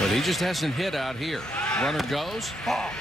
But he just hasn't hit out here. Runner goes. Got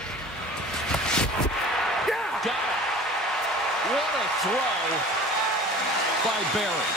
it. What a throw by Beary.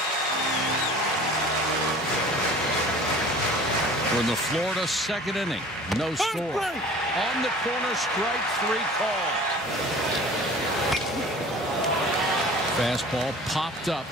We're in the Florida second inning. No score. On the corner, strike three call. Fastball popped up.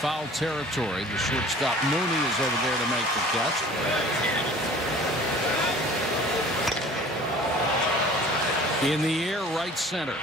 Foul territory. The shortstop Mooney is over there to make the catch. In the air, right center.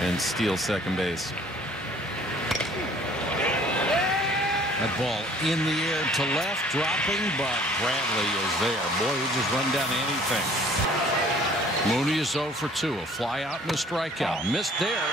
And steal second base. That ball in the air to left, dropping, but Bradley is there. Boy, he just run down anything. Mooney is 0 for 2. A fly out and a strikeout. Missed there.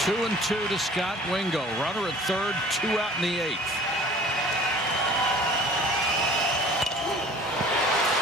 Two and two to Scott Wingo. Runner at third, two out in the eighth.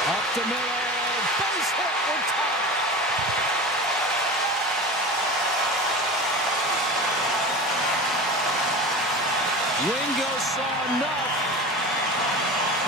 Up the middle. Base hit. We're tied. Wingo saw enough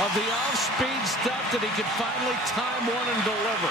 of the off-speed stuff that he could finally time one and deliver.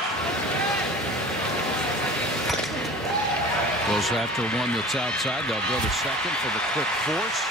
Goes after one that's outside. They'll go to second for the quick force.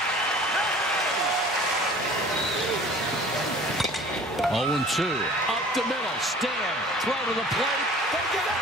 0 and 2. Up the middle. Stand. Throw to the plate. They get it.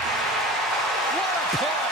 What a play.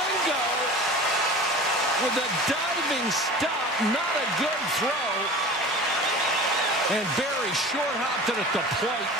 Wingo with a diving stop. Not a good throw. And Beary short hopped it at the plate.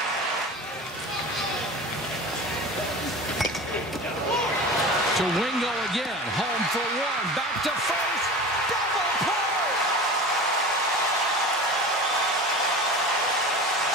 To Wingo again. Home for one. Back to first. Double play.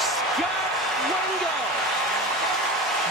Scott Wingo.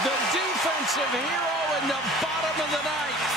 The defensive hero in the bottom of the ninth.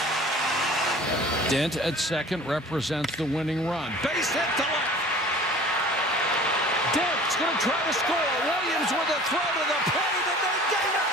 Dent at second represents the winning run. Base hit to left. Dent's going to try to score. Williams with a throw to the plate, and they gain it.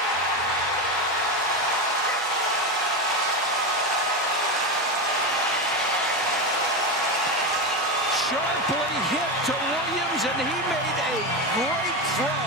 Sharply hit to Williams, and he made a great throw,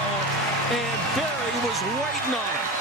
and Beary was waiting on him.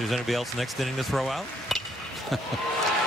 Is there anybody else next inning to throw out?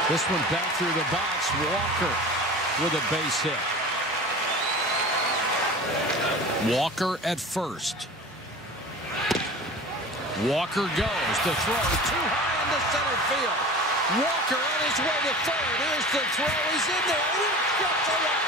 This one back through the box. Walker with a base hit. Walker at first. Walker goes. The throw too high into center field. Walker on his way to third. Here's the throw. He's in there. He gets away.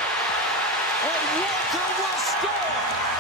And Walker will score.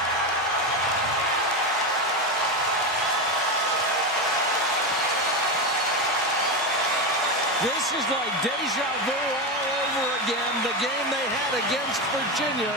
This is like deja vu all over again. The game they had against Virginia.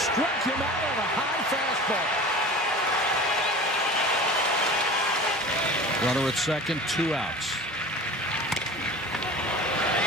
Struck him out on a high fastball. Runner at second, two outs.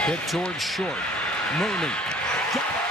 Hit towards short. Mooney. Got it.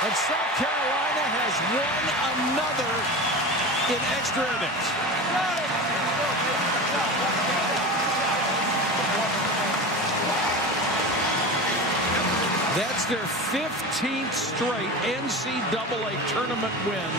And South Carolina has won another in extra innings. That's their 15th straight NCAA tournament win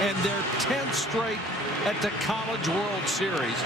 and their 10th straight at the College World Series.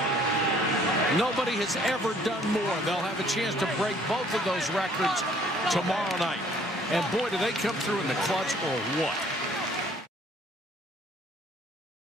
Nobody has ever done more. They'll have a chance to break both of those records tomorrow night. And boy, do they come through in the clutch or what?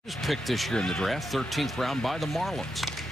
Was picked this year in the draft, 13th round by the Marlins.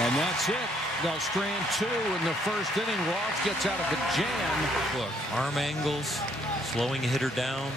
And that's it. They'll strand two in the first inning. Roth gets out of the jam. Look, arm angles, slowing a hitter down.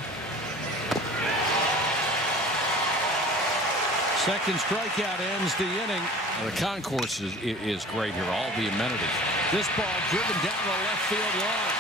Second strikeout ends the inning. The concourse is, is great here, all the amenities. This ball driven down the left field line.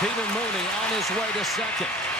Peter Mooney on his way to second.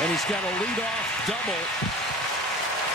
And he's got a leadoff double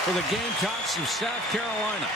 for the Gamecocks of South Carolina.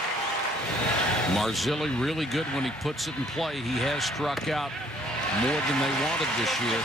Marzilli really good when he puts it in play. He has struck out more than they wanted this year.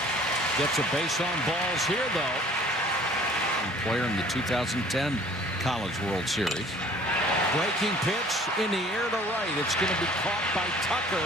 Gets a base on balls here, though. player in the 2010 College World Series. Breaking pitch in the air to right. It's going to be caught by Tucker.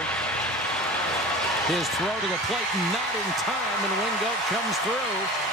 His throw to the plate not in time, and Wingo comes through.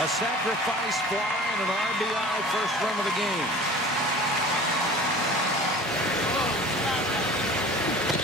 A sacrifice fly and an RBI first run of the game.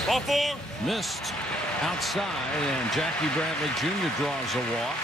Ball four. Missed outside, and Jackie Bradley Jr. draws a walk.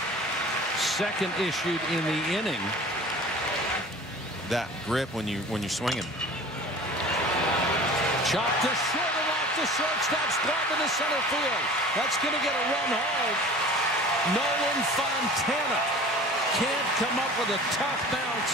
Second issued in the inning. That grip when you when you're swinging. Chopped to short and off the shortstop's glove into center field. That's going to get a run home. Nolan Fontana can't come up with a tough bounce.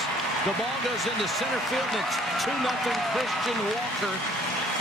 The ball goes into center field. It's 2 nothing. Christian Walker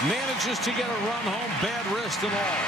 manages to get a run home. Bad wrist and all.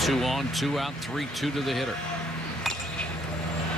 Two on, two out, 3-2 to the hitter.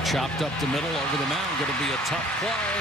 Chopped up the middle over the mound. Going to be a tough play.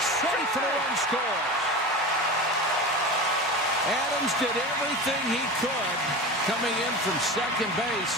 Safe for the run score. Adams did everything he could coming in from second base.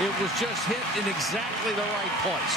It was just hit in exactly the right place.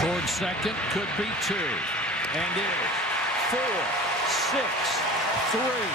Towards second could be two. And is four, six, three,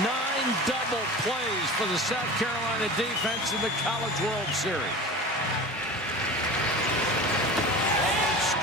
nine double plays for the South Carolina defense in the College World Series.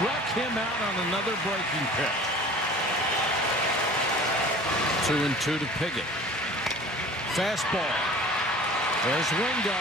Struck him out on another breaking pitch. Two and two to Pigott. Fastball. There's Wingo.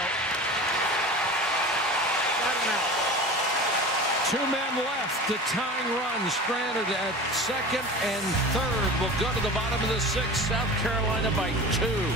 Two men left. The tying run stranded at second and third will go to the bottom of the sixth. South Carolina by two.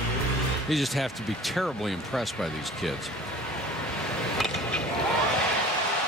You just have to be terribly impressed by these kids.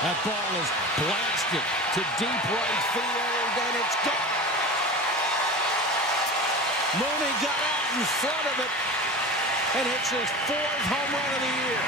That ball is blasted to deep right field, and it's gone. Mooney got out in front of it and hits his fourth home run of the year.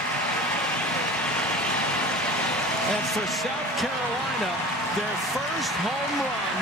And for South Carolina, their first home run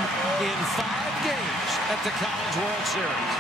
in five games at the College World Series.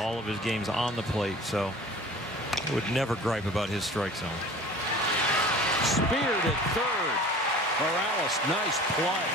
All of his games on the plate, so would never gripe about his strike zone. Speared at third. Morales, nice play.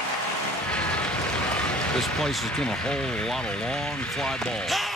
This place is going to hold a lot of long fly balls. Ah!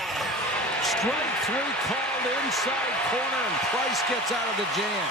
Strike three called inside corner, and Price gets out of the jam.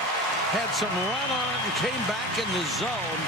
Had some run on it and came back in the zone.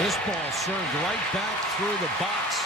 This ball served right back through the box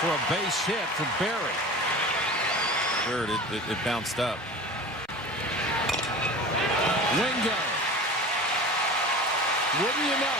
for a base hit for Beary. Third, it, it, it bounced up. Wingo. Wouldn't you know?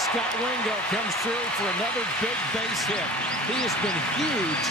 Scott Wingo comes through for another big base hit. He has been huge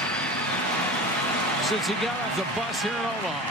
since he got off the bus here in Omaha.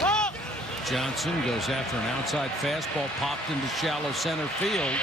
Oh! Johnson goes after an outside fastball popped into shallow center field.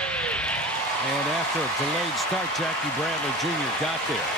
And after a delayed start, Jackie Bradley Jr. got there.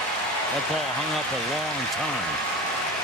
That ball hung up a long time.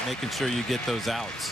Making sure you get those outs.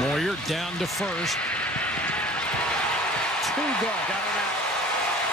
Moyer down to first. Two gone. Got it out.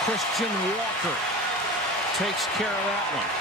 Christian Walker takes care of that one.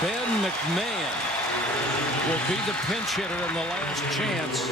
Ben McMahan will be the pinch hitter in the last chance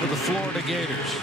for the Florida Gators.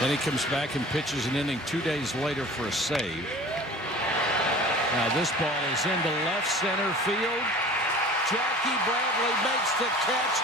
Then he comes back and pitches an inning two days later for a save. Now this ball is into left center field. Jackie Bradley makes the catch.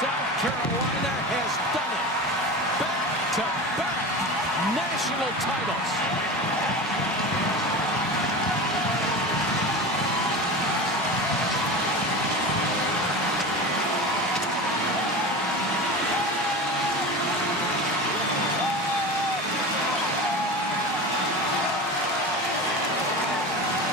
South Carolina has done it. Back-to-back national titles.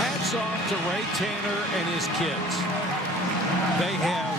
Hats off to Ray Tanner and his kids. They have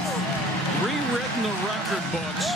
rewritten the record books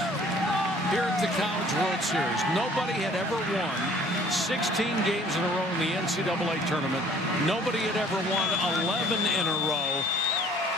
here at the College World Series. Nobody had ever won 16 games in a row in the NCAA tournament. Nobody had ever won 11 in a row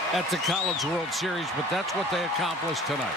at the College World Series, but that's what they accomplished tonight.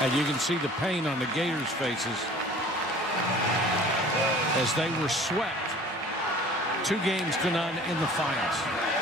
And you can see the pain on the Gators' faces as they were swept two games to none in the finals.